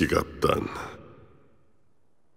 기갑단.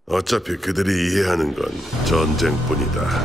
어차피 그들이 이해하는 건 전쟁뿐이다.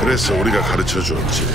그래서 우리가 가르쳐 주었지.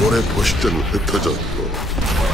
모래 포식자는 흩어졌고,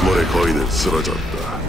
모래 거인은 쓰러졌다.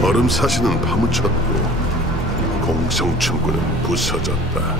얼음 사시는 파묻혔고, 공성충군은 부서졌다.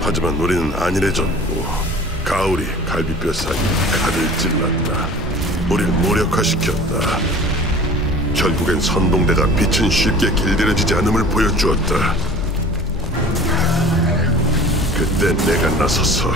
하지만 우리는 안일해졌고, 가을이 갈비뼈 사이 칼을 찔렀다. 우릴 무력화시켰다. 결국엔 선동대가 빛은 쉽게 길들여지지 않음을 보여주었다. 그때 내가 나서서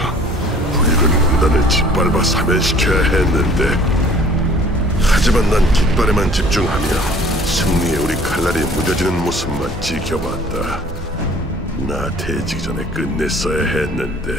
붉은 군단을 짓밟아 사멸시켜야 했는데 하지만 난 깃발에만 집중하며 승리에 우리 칼날이 무뎌지는 모습만 지켜봤다. 나태해지기 전에 끝냈어야 했는데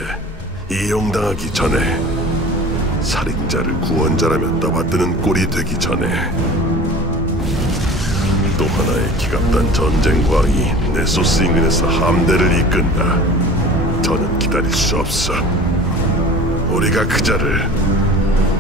이용당하기 전에 살인자를 구원자라며 떠받드는 꼴이 되기 전에 또 하나의 기갑단 전쟁광이 네소스 인근에서 함대를 이끈다. 더는 기다릴 수 없어. 우리가 그자를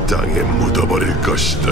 땅에 묻어버릴 것이다.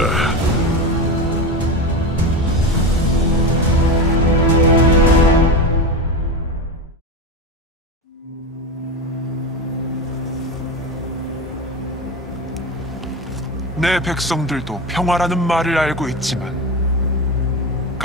내 백성들도 평화라는 말을 알고 있지만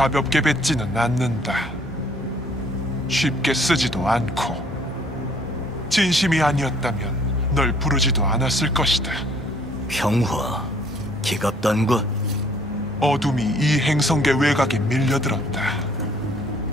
가볍게 뱉지는 않는다. 쉽게 쓰지도 않고 진심이 아니었다면 널 부르지도 않았을 것이다. 평화, 기갑단과 어둠이 이 행성계 외곽에 밀려들었다.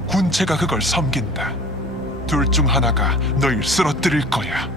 군체가 그걸 섬긴다. 둘 중 하나가 널 쓰러뜨릴 거야.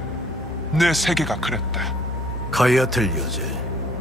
내 세계가 그랬다. 가야틀 여제.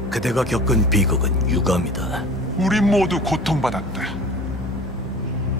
그대가 겪은 비극은 유감이다. 우리 모두 고통받았다.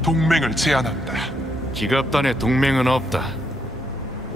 동맹을 제안한다. 기갑단의 동맹은 없다.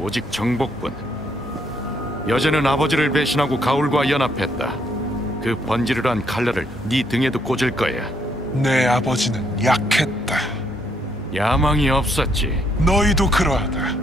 오직 정복군. 여제는 아버지를 배신하고 가울과 연합했다. 그 번지르르한 칼날을 네 등에도 꽂을 거야. 내 아버지는 약했다. 야망이 없었지. 너희도 그러하다.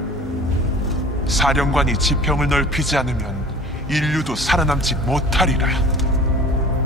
사령관이 지평을 넓히지 않으면 인류도 살아남지 못하리라.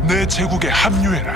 내 제국에 합류해라.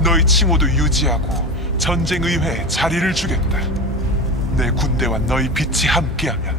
너희 칭호도 유지하고 전쟁의회에 자리를 주겠다. 내 군대와 너희 빛이 함께하면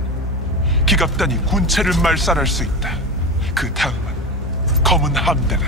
기갑단이 군체를 말살할 수 있다. 그 다음은 검은 함대다.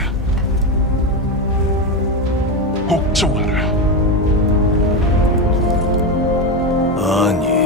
복종하라. 아니,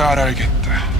잘 알겠다.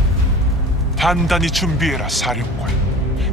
단단히 준비해라, 사령관.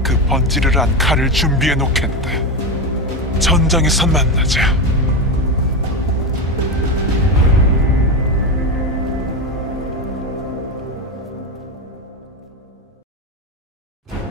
그 번지르르한 칼을 준비해 놓겠다. 전장에서 만나자.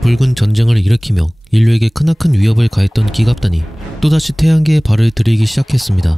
붉은 전쟁을 일으키며 인류에게 크나큰 위협을 가했던 기갑단이 또다시 태양계에 발을 들이기 시작했습니다.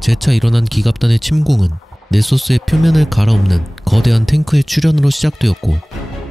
재차 일어난 기갑단의 침공은 네소스의 표면을 갈아엎는 거대한 탱크의 출현으로 시작되었고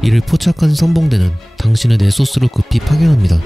이를 포착한 선봉대는 당신의 네소스로 급히 파견합니다.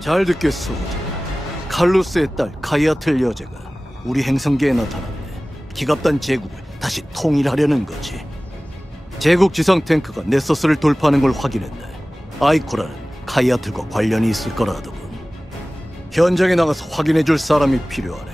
잘 듣겠소. 칼루스의 딸 카이아틀 여제가 우리 행성계에 나타났네. 기갑단 제국을 다시 통일하려는 거지. 제국 지상 탱크가 네소스를 돌파하는 걸 확인했네. 아이코라는 카이아틀과 관련이 있을 거라 하더군. 현장에 나가서 확인해 줄 사람이 필요하네.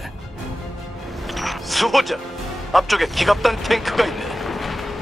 수호자, 앞쪽에 기갑단 탱크가 있네.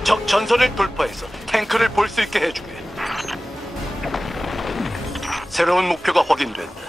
적 전선을 돌파해서 탱크를 볼 수 있게 해주게. 새로운 목표가 확인된다.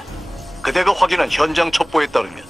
그대가 확인한 현장 첩보에 따르면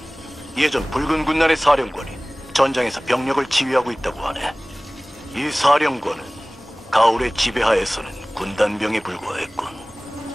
예전 붉은 군단의 사령관이 전장에서 병력을 지휘하고 있다고 하네. 이 사령관은 가울의 지배하에서는 군단병에 불과했군.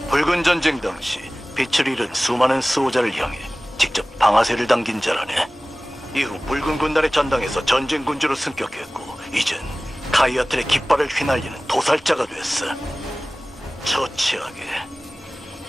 붉은 전쟁 당시 빛을 잃은 수많은 수호자를 향해 직접 방아쇠를 당긴 자라네. 이후 붉은 군단의 전당에서 전쟁 군주로 승격했고 이젠 카이아틀의 깃발을 휘날리는 도살자가 됐어. 처치하게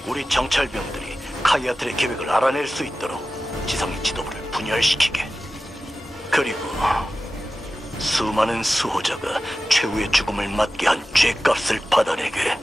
우리 정찰병들이 카이아틀의 계획을 알아낼 수 있도록 지성의 지도부를 분열시키게. 그리고 수많은 수호자가 최후의 죽음을 맞게 한 죄값을 받아내게.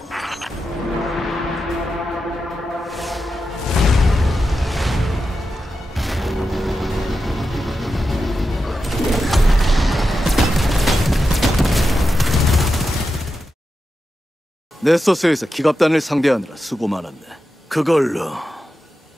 네소스에서 기갑단을 상대하느라 수고 많았네. 그걸로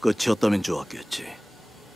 끝이었다면 좋았겠지.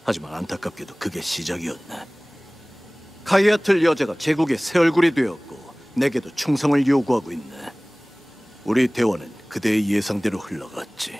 하지만 안타깝게도 그게 시작이었네. 카이아틀 여자가 제국의 새 얼굴이 되었고 내게도 충성을 요구하고 있네. 우리 대화는 그대의 예상대로 흘러갔지.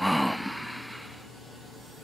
음.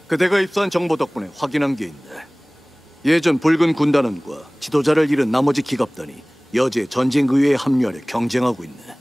그대가 입수한 정보 덕분에 확인한 게 있네. 예전 붉은 군단원과 지도자를 잃은 나머지 기갑단이 여제 전쟁 의회에 합류하려 경쟁하고 있네.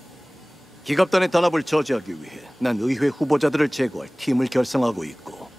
기갑단의 단합을 저지하기 위해 난 의회 후보자들을 제거할 팀을 결성하고 있고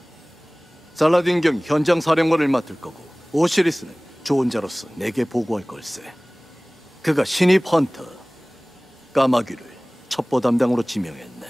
살라딘 경이 현장 사령관을 맡을 거고 오시리스는 조언자로서 내게 보고할 걸세. 그가 신입 헌터 까마귀를 첩보 담당으로 지명했네.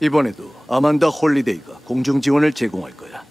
이번에도 아만다 홀리데이가 공중 지원을 제공할 거야.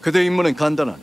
그대 임무는 간단하네.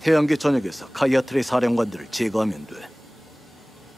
태양계 전역에서 카이아틀의 사령관들을 제거하면 돼.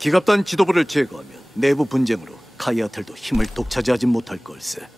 기갑단 지도부를 제거하면 내부 분쟁으로 카이아틀도 힘을 독차지하지 못할 걸세.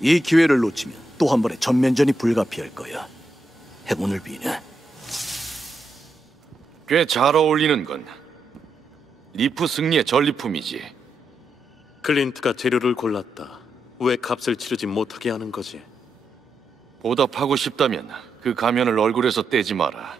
이 기회를 놓치면 또 한 번의 전면전이 불가피할 거야. 행운을 비네. 꽤 잘 어울리는 건 리프 승리의 전리품이지. 클린트가 재료를 골랐다. 왜 값을 치르지 못하게 하는 거지? 보답하고 싶다면 그 가면을 얼굴에서 떼지 마라.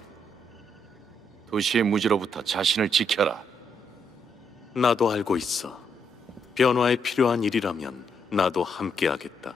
도시의 무지로부터 자신을 지켜라. 나도 알고 있어. 변화에 필요한 일이라면 나도 함께하겠다.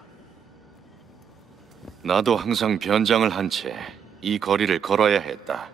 나도 항상 변장을 한 채 이 거리를 걸어야 했다.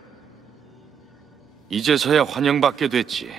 이제서야 환영받게 됐지.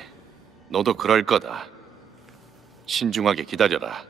너도 그럴 거다. 신중하게 기다려라.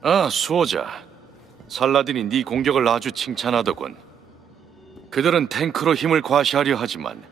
아, 수호자. 살라딘이 네 공격을 아주 칭찬하더군. 그들은 탱크로 힘을 과시하려 하지만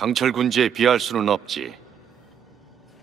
강철 군지에 비할 수는 없지.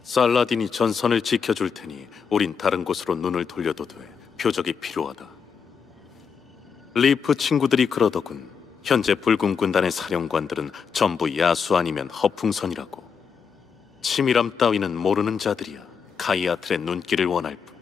살라딘이 전선을 지켜줄 테니 우린 다른 곳으로 눈을 돌려도 돼. 표적이 필요하다. 리프 친구들이 그러더군. 현재 붉은 군단의 사령관들은 전부 야수 아니면 허풍선이라고. 치밀함 따위는 모르는 자들이야. 카이아틀의 눈길을 원할 뿐.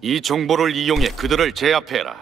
이 정보를 이용해 그들을 제압해라.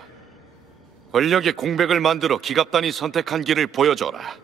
권력의 공백을 만들어 기갑단이 선택한 길을 보여줘라.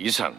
이상.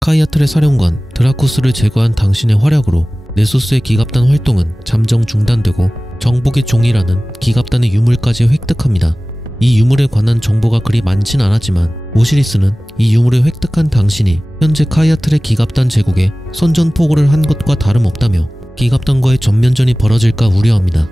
카이아틀의 사령관 드라쿠스를 제거한 당신의 활약으로 네소스의 기갑단 활동은 잠정 중단되고 정복의 종이라는 기갑단의 유물까지 획득합니다. 이 유물에 관한 정보가 그리 많진 않았지만 오시리스는 이 유물을 획득한 당신이 현재 카이아틀의 기갑단 제국에 선전포고를 한 것과 다름없다며 기갑단과의 전면전이 벌어질까 우려합니다.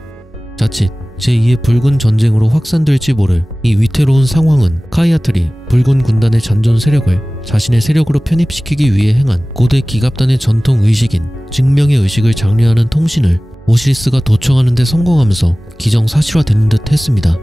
자칫 제2의 붉은 전쟁으로 확산될지 모를 이 위태로운 상황은 카이아틀이 붉은 군단의 잔존 세력을 자신의 세력으로 편입시키기 위해 행한 고대 기갑단의 전통 의식인 증명의 의식을 장려하는 통신을 오시리스가 도청하는 데 성공하면서 기정사실화되는 듯 했습니다.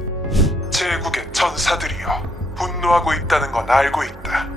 제국의 전사들이여 분노하고 있다는 건 알고 있다.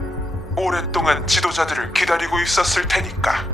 오랫동안 지도자들을 기다리고 있었을 테니까.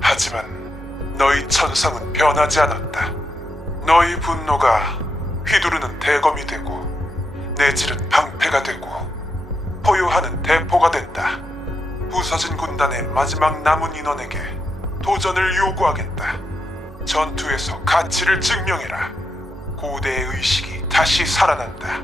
하지만 너희 천성은 변하지 않았다. 너희 분노가 휘두르는 대검이 되고 내질은 방패가 되고 포효하는 대포가 된다. 부서진 군단의 마지막 남은 인원에게 도전을 요구하겠다. 전투에서 가치를 증명해라. 고대의 의식이 다시 살아난다.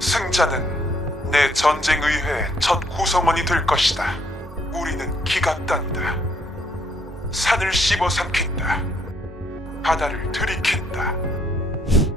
승자는 내 전쟁 의회의 첫 구성원이 될 것이다. 우리는 기갑단이다. 산을 씹어 삼킨다. 바다를 들이킨다.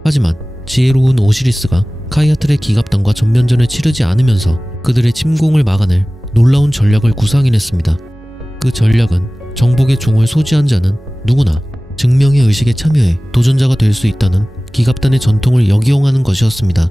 하지만 지혜로운 오시리스가 카이아틀의 기갑단과 전면전을 치르지 않으면서 그들의 침공을 막아낼 놀라운 전략을 구상해냈습니다. 그 전략은 정복의 종을 소지한 자는 누구나 증명의 의식에 참여해 도전자가 될 수 있다는 기갑단의 전통을 역이용하는 것이었습니다.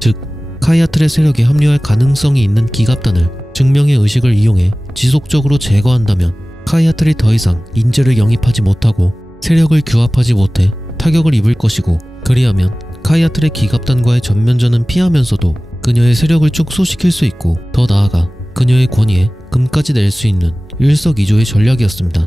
즉, 카이아틀의 세력에 합류할 가능성이 있는 기갑단을 증명의 의식을 이용해 지속적으로 제거한다면 카이아틀이 더 이상 인재를 영입하지 못하고 세력을 규합하지 못해 타격을 입을 것이고 그리하면 카이아틀의 기갑단과의 전면전은 피하면서도 그녀의 세력을 축소시킬 수 있고 더 나아가 그녀의 권위에 금까지 낼 수 있는 일석이조의 전략이었습니다.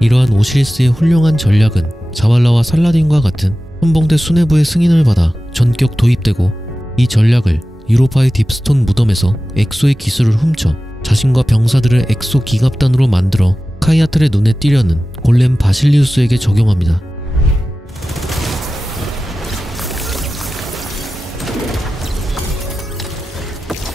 이러한 오시리스의 훌륭한 전략은 자발라와 살라딘과 같은 선봉대 수뇌부의 승인을 받아 전격 도입되고 이 전략을 유로파의 딥스톤 무덤에서 엑소의 기술을 훔쳐 자신과 병사들을 엑소 기갑단으로 만들어 카이아틀의 눈에 띄려는 골렘 바실리우스에게 적용합니다.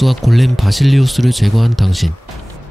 드라쿠스와 골렘 바실리우스를 제거한 당신.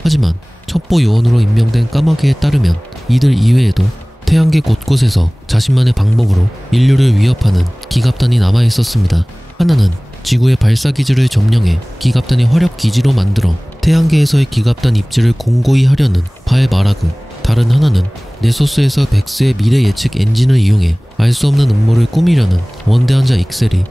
하지만 첩보 요원으로 임명된 까마귀에 따르면 이들 이외에도 태양계 곳곳에서 자신만의 방법으로 인류를 위협하는 기갑단이 남아 있었습니다. 하나는 지구의 발사 기지를 점령해 기갑단의 화력 기지로 만들어 태양계에서의 기갑단 입지를 공고히 하려는 바의 마라그. 다른 하나는 네소스에서 백스의 미래 예측 엔진을 이용해 알 수 없는 음모를 꾸미려는 원대한 자 익셀이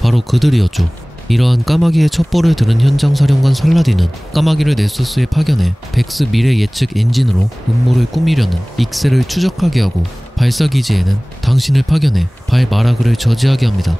바로 그들이었죠. 이러한 까마귀의 첩보를 들은 현장 사령관 살라딘은 까마귀를 네소스에 파견해 백스 미래 예측 엔진으로 음모를 꾸미려는 익셀을 추적하게 하고 발사기지에는 당신을 파견해 발 마라그를 저지하게 합니다.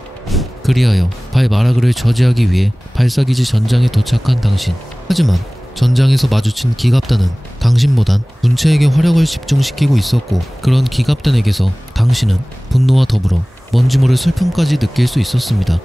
그리하여 발 마라그를 저지하기 위해 발사기지 전장에 도착한 당신. 하지만 전장에서 마주친 기갑단은 당신보단 군체에게 화력을 집중시키고 있었고 그런 기갑단에게서 당신은 분노와 더불어 뭔지 모를 슬픔까지 느낄 수 있었습니다.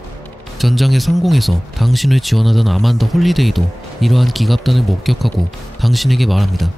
전장의 상공에서 당신을 지원하던 아만다 홀리데이도 이러한 기갑단을 목격하고 당신에게 말합니다.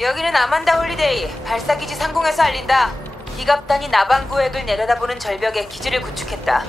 여기는 아만다 홀리데이 발사기지 상공에서 알린다. 기갑단이 나방 구획을 내려다보는 절벽에 기지를 구축했다.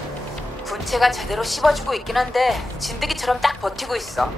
군체가 제대로 씹어주고 있긴 한데 진드기처럼 딱 버티고 있어.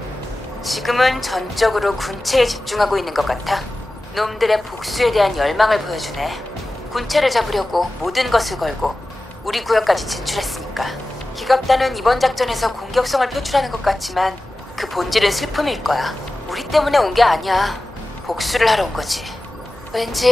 지금은 전적으로 군체에 집중하고 있는 것 같아. 놈들의 복수에 대한 열망을 보여주네. 군체를 잡으려고 모든 것을 걸고 우리 구역까지 진출했으니까. 기갑단은 이번 작전에서 공격성을 표출하는 것 같지만 그 본질은 슬픔일 거야. 우리 때문에 온 게 아니야. 복수를 하러 온 거지. 왠지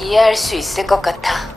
이해할 수 있을 것 같아.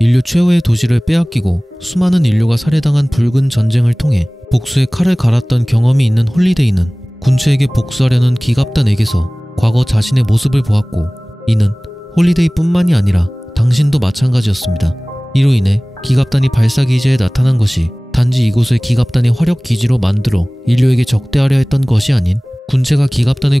인류 최후의 도시를 빼앗기고 수많은 인류가 살해당한 붉은 전쟁을 통해 복수의 칼을 갈았던 경험이 있는 홀리데이는 군체에게 복수하려는 기갑단에게서 과거 자신의 모습을 보았고 이는 홀리데이뿐만이 아니라 당신도 마찬가지였습니다. 이로 인해 기갑단이 발사 기지에 나타난 것이 단지 이곳을 기갑단의 화력 기지로 만들어 인류에게 적대하려 했던 것이 아닌 군체가 기갑단의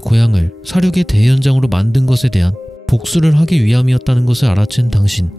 고향을 살육의 대현장으로 만든 것에 대한 복수를 하기 위함이었다는 것을 알아챈 당신.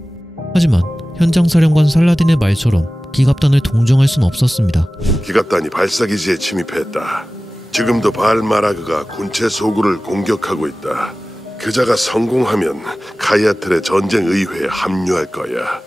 하지만 현장 사령관 살라딘의 말처럼 기갑단을 동정할 순 없었습니다. 기갑단이 발사기지에 침입했다. 지금도 발마라그가 군체 소굴을 공격하고 있다. 그자가 성공하면 카이아틀의 전쟁 의회에 합류할 거야.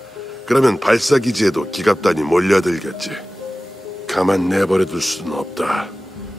그러면 발사기지에도 기갑단이 몰려들겠지. 가만 내버려둘 수는 없다.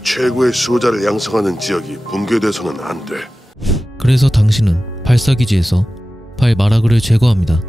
최고의 수호자를 양성하는 지역이 붕괴돼서는 안 돼. 그래서 당신은 발사기지에서 발 마라그를 제거합니다.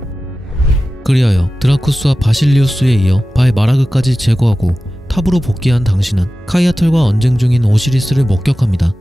그리하여 드라쿠스와 바실리우스에 이어 발 마라그까지 제거하고 탑으로 복귀한 당신은 카이아틀과 언쟁 중인 오시리스를 목격합니다.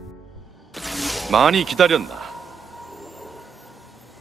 많이 기다렸나?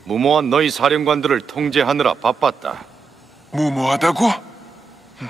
무모한 너희 사령관들을 통제하느라 바빴다. 무모하다고? 음,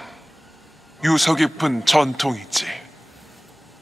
유서 깊은 전통이지.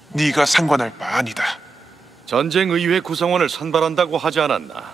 네가 상관할 바 아니다. 전쟁 의회 구성원을 선발한다고 하지 않았나?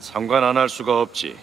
상관 안 할 수가 없지.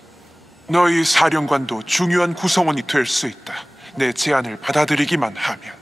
너희 사령관도 중요한 구성원이 될 수 있다. 내 제안을 받아들이기만 하면.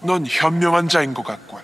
넌 현명한 자인 것 같군.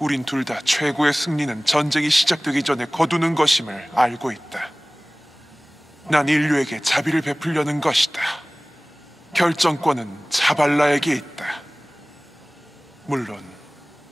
우린 둘 다 최고의 승리는 전쟁이 시작되기 전에 거두는 것임을 알고 있다. 난 인류에게 자비를 베풀려는 것이다. 결정권은 자발라에게 있다. 물론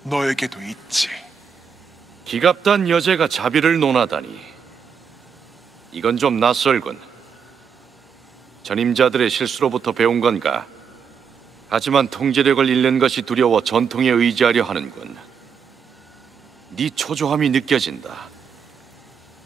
너에게도 있지. 기갑단 여제가 자비를 논하다니. 이건 좀 낯설군. 전임자들의 실수로부터 배운 건가? 하지만 통제력을 잃는 것이 두려워 전통에 의지하려 하는군. 네 초조함이 느껴진다.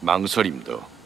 망설임도.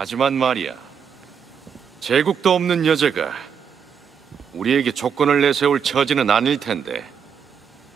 하지만 말이야. 제국도 없는 여자가 우리에게 조건을 내세울 처지는 아닐 텐데.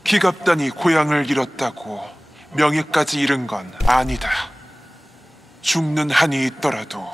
기갑단이 고향을 잃었다고 명예까지 잃은 건 아니다. 죽는 한이 있더라도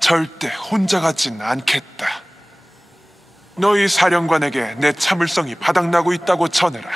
절대 혼자 가진 않겠다. 너희 사령관에게 내 참을성이 바닥나고 있다고 전해라.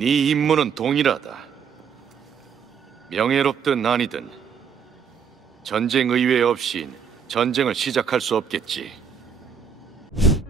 네 임무는 동일하다. 명예롭든 아니든 전쟁 의회 없이 전쟁을 시작할 수 없겠지.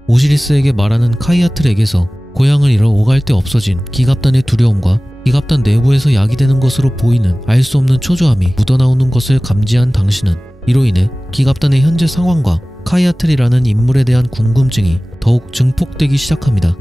오시리스에게 말하는 카이아틀에게서 고향을 잃어 오갈 데 없어진 기갑단의 두려움과 기갑단 내부에서 야기되는 것으로 보이는 알 수 없는 초조함이 묻어나오는 것을 감지한 당신은 이로 인해 기갑단의 현재 상황과 카이아틀이라는 인물에 대한 궁금증이 더욱 증폭되기 시작합니다.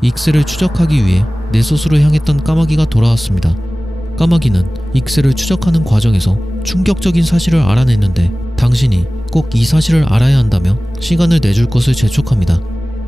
익셀을 추적하기 위해 네소스로 향했던 까마귀가 돌아왔습니다. 까마귀는 익셀을 추적하는 과정에서 충격적인 사실을 알아냈는데 당신이 꼭 이 사실을 알아야 한다며 시간을 내줄 것을 재촉합니다.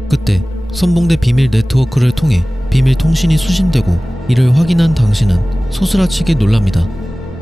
그때 선봉대 비밀 네트워크를 통해 비밀 통신이 수신되고 이를 확인한 당신은 소스라치게 놀랍니다.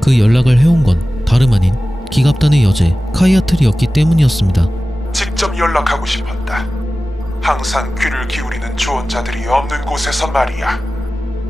그 연락을 해온 건 다름 아닌 기갑단의 여제 카이아틀이었기 때문이었습니다. 직접 연락하고 싶었다. 항상 귀를 기울이는 조언자들이 없는 곳에서 말이야.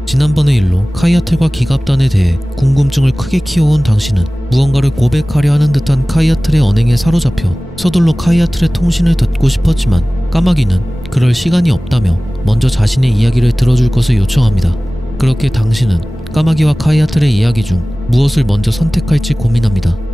지난번의 일로 카이아틀과 기갑단에 대해 궁금증을 크게 키워온 당신은 무언가를 고백하려 하는 듯한 카이아틀의 언행에 사로잡혀 서둘러 카이아틀의 통신을 듣고 싶었지만 까마귀는 그럴 시간이 없다며 먼저 자신의 이야기를 들어줄 것을 요청합니다. 그렇게 당신은 까마귀와 카이아틀의 이야기 중 무엇을 먼저 선택할지 고민합니다.